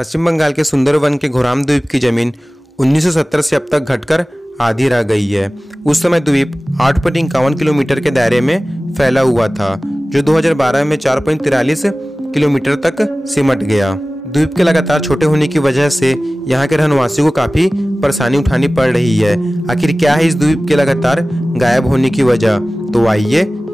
पश्चिम बंगाल के सुंदरवन के घोराम द्वीप की ज़मीन 1970 से अब तक घटकर आधी रह गई है। उस समय द्वीप आठ पॉइंट इक्यावन किलोमीटर के दायरे में फैला हुआ था, जो 2012 में चार पॉइंट तिरालीस किलोमीटर तक सिमट गया। द्वीप के लगातार छोटे होने की वजह से यहाँ के रहनवासियों को काफ़ी परेशानी उठानी पड़ रही है। आखिर क्या है इस द्वीप के लगातार गायब होने की वजह? तो आइए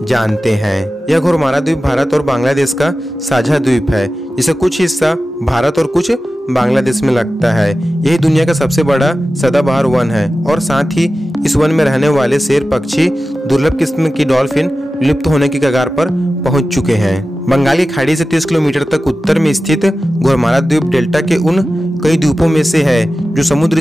जानते हैं। यह घोरमारा द्वीप भारत और बांग्लादेश का साझा द्वीप है। जिसे कुछ हिस्सा भारत और कुछ बांग्लादेश में लगता है। यही दुनिया का सबसे बड़ा सदाबहार वन है और साथ ही इस वन में रहने वाले शेर पक्षी दुर्लभ किस्म की डॉल्फिन लुप्त होने की कगार पर पहुँच चुके हैं। बंगाल की खाड़ी से 30 किलोमीटर तक उत्तर में स्थित घोरमारा द्वीप डेल्टा के उन कई द्वीपों में से है, जो समुद्र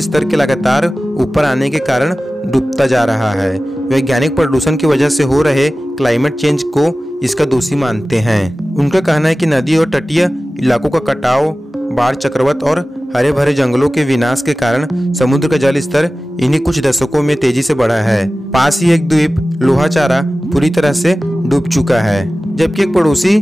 स्तर के लगातार ऊपर आने के कारण डूबता जा रहा है। वैज्ञानिक प्रदूषण की वजह से हो रहे क्लाइमेट चेंज को इसका दोषी मानते हैं। उनका कहना है कि नदी और तटीय इलाकों का कटाव, बाढ़ चक्रवत और हरे भरे जंगलों के विनाश के कारण समुद्र का जल स्तर इन्हीं कुछ दशकों में तेज़ी से बढ़ा है। पास ही एक द्वीप, लोहाचारा, पूरी तरह से डूब चुका है। जबकि एक पड़ोसी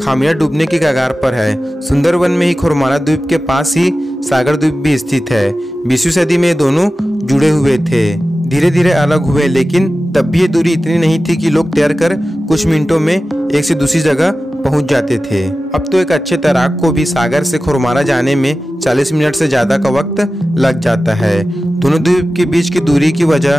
खामिया डूबने के कगार पर है। सुंदरवन में ही खुरमारा द्वीप के पास ही सागर द्वीप भी स्थित है। बीसवीं सदी में दोनों जुड़े हुए थे। धीरे धीरे अलग हुए, लेकिन तब भी ये दूरी इतनी नहीं थी कि लोग तैर कर कुछ मिनटों में एक से दूसरी जगह पहुँच जाते थे। अब तो एक अच्छे तैराक को भी सागर से खुरमारा जाने में 40 मिनट से ज़्यादा का वक्त लग जाता है। दोनों द्वीप के बीच की दूरी की वजह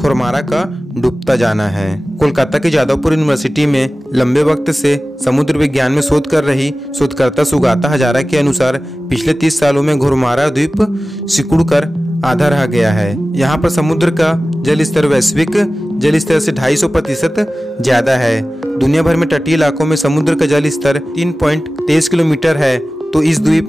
खुरमारा का डूबता जाना है। कोलकाता की जादवपुर यूनिवर्सिटी में लंबे वक्त से समुद्र विज्ञान में शोध कर रही शोधकर्ता सुगाता हजारा के अनुसार पिछले तीस सालों में घुरमारा द्वीप सिकुड़ कर आधा रह गया है। यहाँ पर समुद्र का जल स्तर वैश्विक जल स्तर से 250 प्रतिशत ज़्यादा है। दुनिया भर में तटीय इलाकों में समुद्र का जल स्तर तीन पॉइंट तेईस किलोमीटर है तो इस द्वीप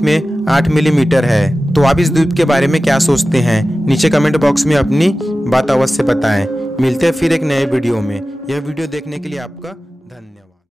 में आठ मिलीमीटर है। तो आप इस द्वीप के बारे में क्या सोचते हैं? नीचे कमेंट बॉक्स में अपनी बात अवश्य बताएँ। मिलते हैं फिर एक नए वीडियो में। यह वीडियो देखने के लिए आपका